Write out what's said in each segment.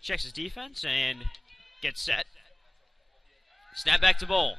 checks his defense and gets set. Snap back to Bowl.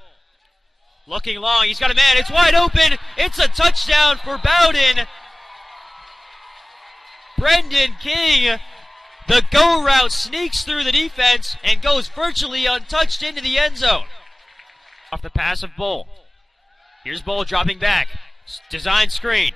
Looking long, he's got a man, it's wide open. It's a touchdown for Bowdoin. Brendan King, the go route sneaks through the defense and goes virtually untouched into the end zone. Off the pass of Bull. Here's Bull dropping back. Design screen.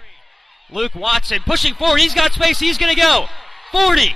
Luke Watson pushing forward. He's got space. He's going to go. 40,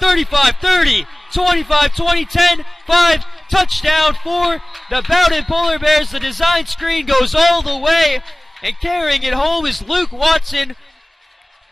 35, 30, 25, 20, 10, 5. Touchdown for the Bowdoin Polar Bears. The design screen goes all the way. And carrying it home is Luke Watson,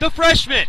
the freshman.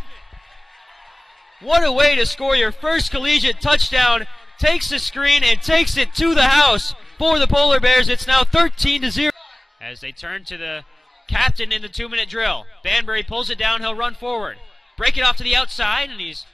What a way to score your first collegiate touchdown. Takes the screen and takes it to the house for the Polar Bears. It's now 13 to 0. As they turn to the captain in the two minute drill. Banbury pulls it down, he'll run forward. Break it off to the outside, and he's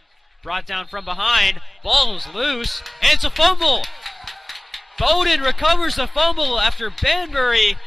brought down from behind. Ball's loose, and it's a fumble. Bowdoin recovers the fumble after Banbury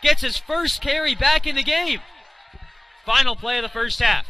gets his first carry back in the game. Final play of the first half.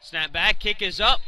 Snap back, kick is up,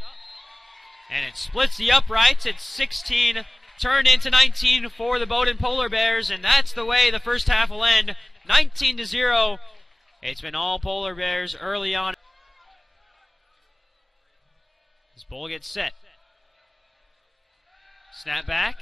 and it splits the uprights. It's 16 turned into 19 for the Bowdoin Polar Bears, and that's the way the first half will end. 19 to 0. It's been all Polar Bears early on. Bull gets set. Snap back.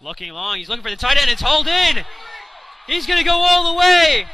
Looking long. He's looking for the tight end. It's hauled in. He's going to go all the way.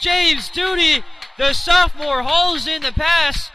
James Duty, the sophomore, hauls in the pass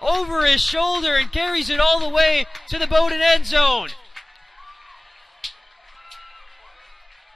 over his shoulder and carries it all the way to the Bowdoin end zone.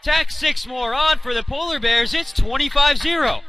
Tack six more on for the Polar Bears. It's 25 0.